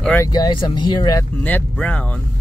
Alright guys, I'm here at Ned Brown.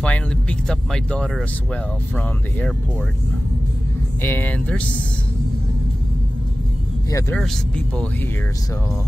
Finally picked up my daughter as well from the airport. And there's yeah, there's people here, so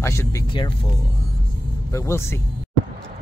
I should be careful. But we'll see.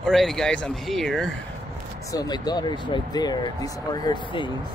Alrighty guys, I'm here. So my daughter is right there. These are her things.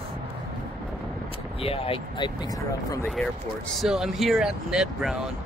Yeah, I, I picked her up from the airport. So I'm here at Ned Brown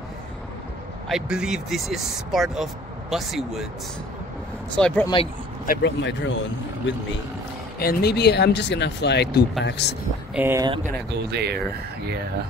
I believe this is part of Busse Woods. So I brought my I brought my drone with me. And maybe I'm just gonna fly two packs and I'm gonna go there. Yeah.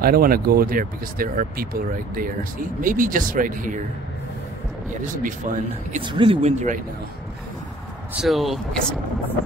I don't wanna go there because there are people right there. See? Maybe just right here. Yeah, this will be fun. It's really windy right now. So it's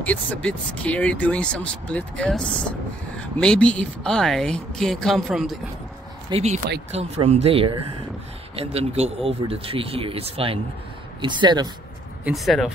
it's a bit scary doing some split S. Maybe if I can come from the maybe if I come from there and then go over the tree here it's fine. Instead of instead of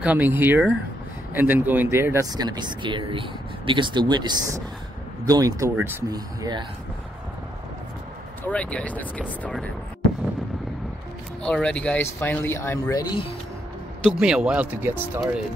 coming here and then going there that's gonna be scary because the wind is going towards me yeah. Alright guys let's get started. Alrighty guys finally I'm ready. Took me a while to get started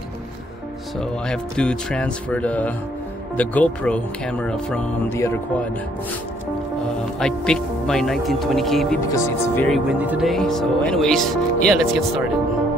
so I have to transfer the the GoPro camera from the other quad I picked my 1920 kV because it's very windy today. So anyways, yeah, let's get started.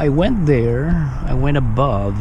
I went there I went above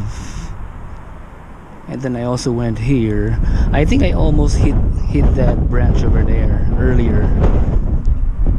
and then I also went here. I think I almost hit hit that branch over there earlier.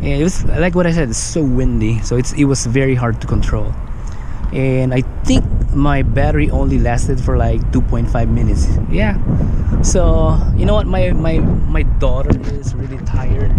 And it was like what I said it's so windy so it's it was very hard to control. And I think my battery only lasted for like 2.5 minutes. Yeah. So you know what? My my my daughter is really tired.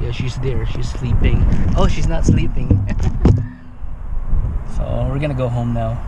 Yeah she's there. She's sleeping. Oh she's not sleeping so we're gonna go home now.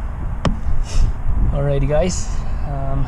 Alrighty guys. Um,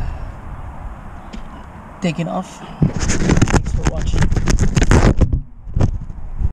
taking off. Thanks for watching